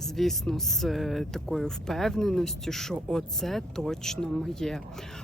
звісно, з е, такою впевненістю, що оце точно моє.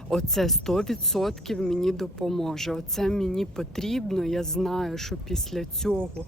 Оце 100% мені допоможе. Оце мені потрібно. Я знаю, що після цього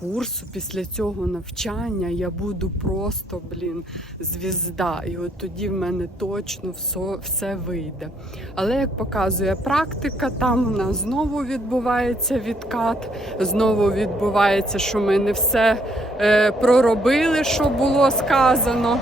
курсу, після цього навчання я буду просто, блін, звізда. І от тоді в мене точно все, вийде. Але як показує практика, там у нас знову відбувається відкат, знову відбувається, що ми не все е, проробили, що було сказано,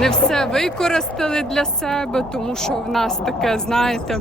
не все використали для себе, тому що в нас таке, знаєте.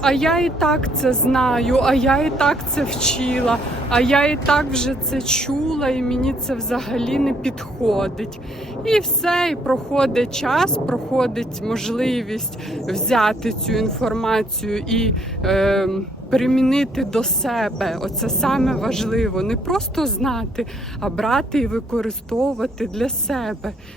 А я і так це знаю, а я і так це вчила, а я і так вже це чула, і мені це взагалі не підходить. І все, і проходить час, проходить можливість взяти цю інформацію і е, примінити до себе. Оце саме важливо. Не просто знати, а брати і використовувати для себе,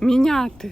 міняти.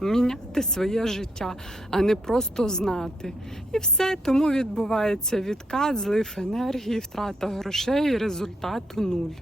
Міняти своє життя, а не просто знати. І все тому відбувається відкат, злив енергії, втрата грошей і результату нуль.